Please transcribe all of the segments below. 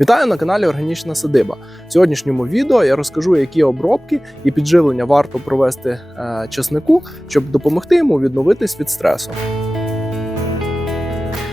Вітаю на каналі Органічна Садиба. В сьогоднішньому відео я розкажу, які обробки і підживлення варто провести е, часнику, щоб допомогти йому відновитись від стресу.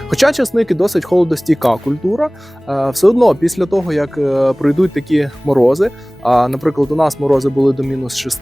Хоча часник і досить холодостійка культура, е, все одно після того, як е, пройдуть такі морози, а наприклад, у нас морози були до мінус 6,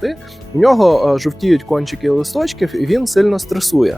у нього е, жовтіють кончики листочків і він сильно стресує.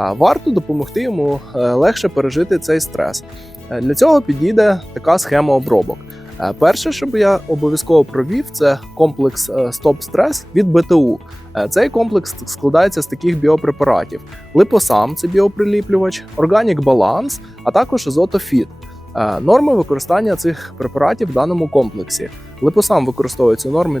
Варто допомогти йому легше пережити цей стрес. Е, Для цього підійде така схема обробок. Е, Перше, що я обов'язково провів, це комплекс е, Стоп Стрес від БТУ. Е, Цей комплекс складається з таких біопрепаратів: липосам це біоприліплювач, органік баланс, а також азотофіт. Е, Норми використання цих препаратів в даному комплексі. Липосам використовується у нормі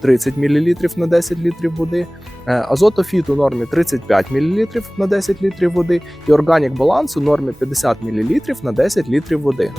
30 мл на 10 літрів води, е, азотофіт у нормі 35 мл на 10 літрів води і органік баланс у нормі 50 мл на 10 літрів води.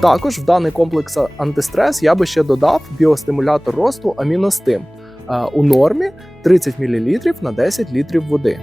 Також в даний комплекс антистрес я би ще додав біостимулятор росту аміностим е, у нормі 30 мл на 10 літрів води.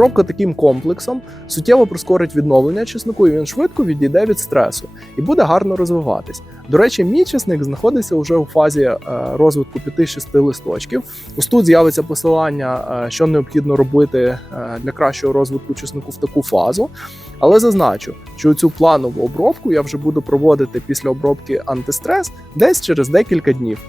Обробка таким комплексом суттєво прискорить відновлення чеснику, і він швидко відійде від стресу і буде гарно розвиватись. До речі, мій чесник знаходиться вже у фазі е, розвитку 5-6 листочків. Ось тут з'явиться посилання, е, що необхідно робити е, для кращого розвитку чеснику в таку фазу. Але зазначу, що цю планову обробку я вже буду проводити після обробки антистрес десь через декілька днів,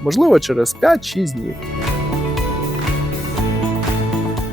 можливо, через 5-6 днів.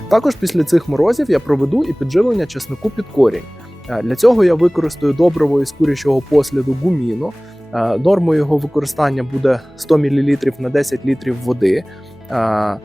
Також після цих морозів я проведу і підживлення чеснику під корінь. Е, Для цього я використаю добриво із курячого посліду гуміно. Е, Нормою його використання буде 100 мл на 10 літрів води. Е,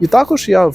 І також я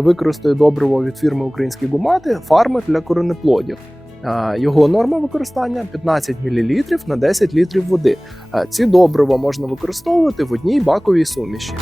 використаю добриво від фірми Українські гумати фармер для коренеплодів. Його норма використання 15 мл на 10 літрів води. Ці добрива можна використовувати в одній баковій суміші.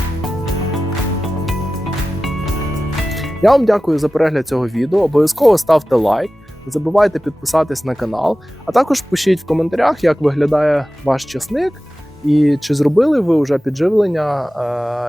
Я вам дякую за перегляд цього відео. Обов'язково ставте лайк, не забувайте підписатись на канал, а також пишіть в коментарях, як виглядає ваш чесник, і чи зробили ви вже підживлення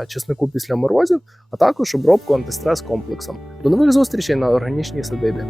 е, чеснику після морозів, а також обробку антистрес комплексом. До нових зустрічей на органічній садибі.